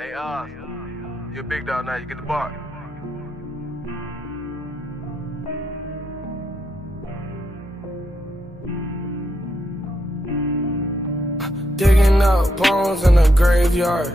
Hey, uh, you're a big dog now. You get the bark. Digging up bones in a graveyard.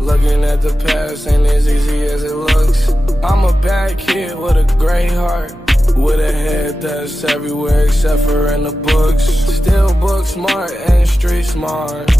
Looking at the past ain't as easy as it looks. I'm a bad kid with a gray heart. With a head that's everywhere except for in the books. Still book smart and street smart.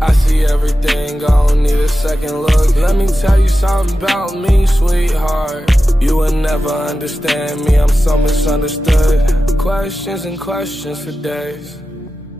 I see everything, I don't need a second look. Let me tell you something about me, sweetheart. You will never understand me, I'm so misunderstood. Questions and questions for days.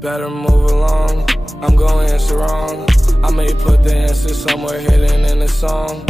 Better move along, I'm gonna answer wrong. I may put the answer somewhere hidden in a song.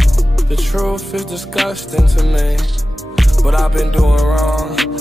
The truth is disgusting to me, but I've been doing wrong.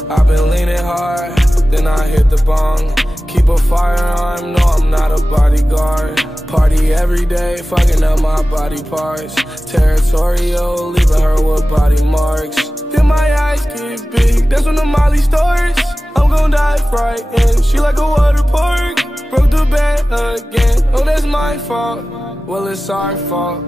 I've been leaning hard, then I hit the bong. Keep a firearm, no, I'm not a bodyguard. Party every day, fucking up my body parts. Territorial, leaving her with body marks. Then my eyes get big, that's when the Molly starts. I'm gonna die frightened. She like a water park. Broke the bed again. Oh, that's my fault. Well, it's our fault.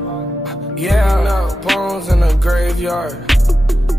Yeah, no bones in the graveyard.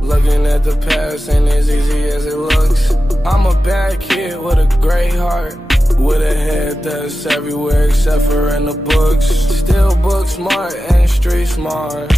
Looking at the past ain't as easy as it looks. I'm a bad kid with a great heart. With a head that's everywhere except for in the books. Still book smart and street smart.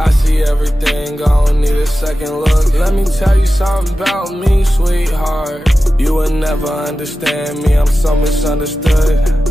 I see everything, I don't need a second look. Let me tell you something about me, sweetheart. You will never understand me, I'm so misunderstood.